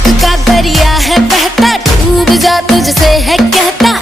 इश्क का दरिया है बहता डूब जा तुझसे है कहता।